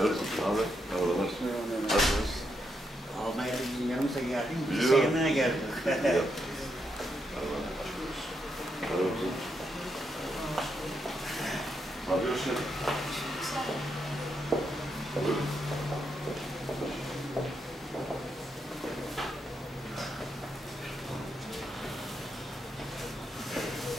Çağır. Abi. Merhabalar. Nasılsınız? Almanya'da bizim yanımıza geldik. Bizi Biliyorum. sevmeye geldik. Merhaba. Merhaba. Ne yapıyorsun? Buyurun.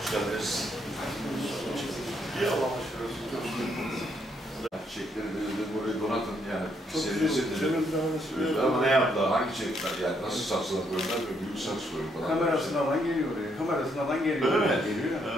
Hoş geldiniz. Çiçekleri de buraya donatın yani. Ama ne yaptılar? Hangi çiçekler yani? Nasıl saksılar koydular? Böyle büyük saksı koyuyor falan. Kamerasını alan geliyor oraya. Kamerasını alan geliyor. Öyle mi? Geliyor. Ha.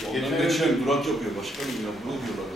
Geçen geçen durak yapıyor başkanım ya bunu diyorlar.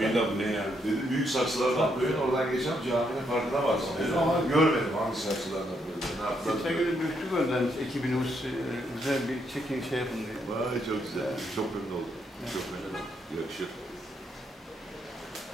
Villa bu ne ya? Dedi, büyük saksılardan böyle oradan geçen caminin farkına varsın dedi ama görmedim hangi saksılardan böyle. Ne yaptılar? Geçen gün Büyüklü göndermiş ekibini e, güzel bir çekin şey yapın diye. Vay çok güzel. Çok memnun oldum. Çok memnun oldum. Yakışır.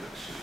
Yakışır.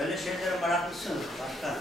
Öyle şeylere meraklısınız başkan.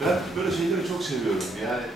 Ben böyle şeyleri çok seviyorum. Yani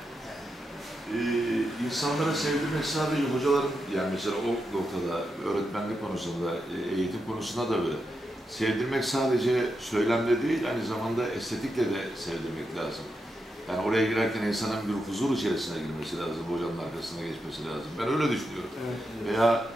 e, insanlara sevdirmek sadece hocaların, yani mesela o noktada, öğretmenlik konusunda, e, eğitim konusunda da böyle. Sevdirmek sadece söylemle değil, aynı zamanda estetikle de sevdirmek lazım. Yani oraya girerken insanın bir huzur içerisine girmesi lazım, hocanın arkasına geçmesi lazım. Ben öyle düşünüyorum. Veya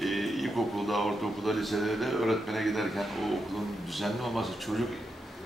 e, ilkokulda, ortaokulda, lisede de öğretmene giderken o okulun düzenli olması çocuk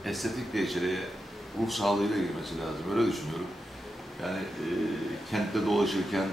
estetikle içeriye ruh sağlığıyla girmesi lazım. Öyle düşünüyorum. Yani e, kentte dolaşırken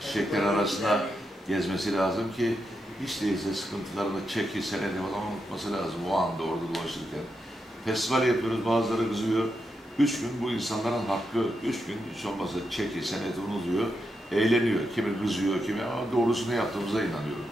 çiçekler arasında gezmesi lazım ki hiç değilse sıkıntılarını çeki, senedi falan unutması lazım o anda orada dolaşırken. Festival yapıyoruz, bazıları kızıyor. Üç gün bu insanların hakkı, üç gün hiç olmazsa çeki, senedi unutuyor, eğleniyor. Kimi kızıyor, kimi ama doğrusunu yaptığımıza inanıyorum.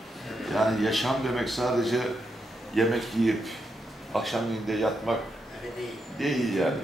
Yani yaşam demek sadece yemek yiyip akşamleyin yatmak değil yani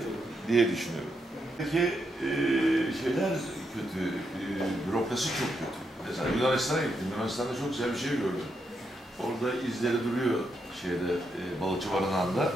diye düşünüyorum. Peki e, şeyler kötü, e, bürokrasi çok kötü. Mesela Yunanistan'a gittim, Yunanistan'da çok güzel bir şey gördüm. Orada izleri duruyor şeyde, e, balıkçı barınağında.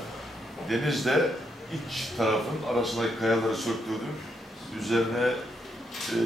Denizde iç tarafın arasındaki kayaları söktürdüm. Üzerine e,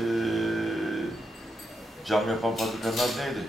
cam yapan fabrikanın adı neydi?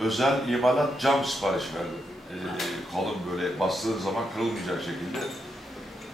Özel imalat cam sipariş verdim. E, kalın böyle bastığın zaman kırılmayacak şekilde.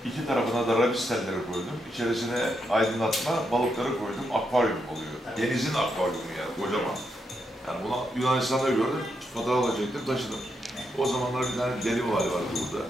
İki tarafına da rabis telleri koydum. İçerisine aydınlatma balıkları koydum. Akvaryum oluyor. Denizin akvaryumu yani kocaman. Yani bunu Yunanistan'da gördüm. Fotoğraf çektim taşıdım. O zamanlar bir tane deli vali vardı burada.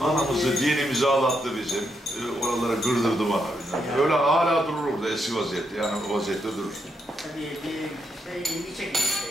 Anamızı, dinimizi ağlattı bizim. Ee, Oralara gırdırdı bana. Öyle hala durur orada eski vaziyette. Yani o vaziyette durur. Tabii bir şey ilgi çekici şey.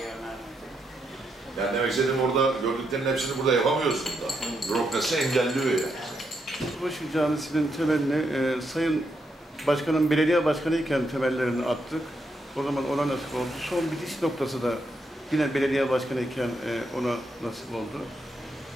Yani demek istediğim orada gördüklerinin hepsini burada yapamıyorsun da. Bürokrasi engelliyor yani. Başı Camisi'nin temelini e, Sayın Başkanım belediye başkanı iken temellerini attık. O zaman ona nasip oldu. Son bitiş noktası da yine belediye başkanı iken e, ona nasip oldu.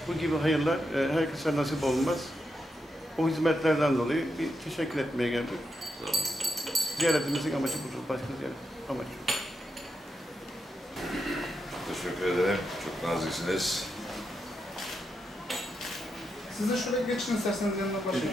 Bu gibi hayırlar e, herkese nasip olmaz. O hizmetlerden dolayı bir teşekkür etmeye geldik. Ziyaretimizin amacı budur. Başka ziyaret amacı. Teşekkür ederim. Çok naziksiniz. Siz de şuraya geçin isterseniz yanına başlayın.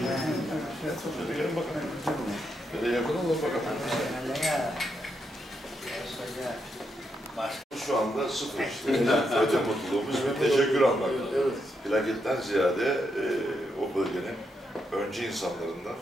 Evet, Şöyle gelin bakalım. Şöyle yakın olun başkan. Şu anda sıfır işte. Öte mutluluğumuz ve teşekkür almak. Plaketten ziyade e, o bölgenin önce insanlarından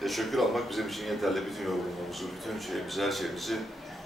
teşekkür almak bizim için yeterli. Bütün yorgunluğumuzu, bütün şeyimizi, her şeyimizi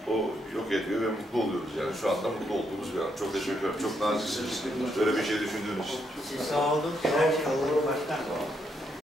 o yok ediyor ve mutlu oluyoruz. Yani şu anda mutlu olduğumuz bir an. Çok teşekkür ederim. Çok nazisiniz. Böyle bir şey düşündüğünüz için. Sağ olun. Her şey olur. Baştan.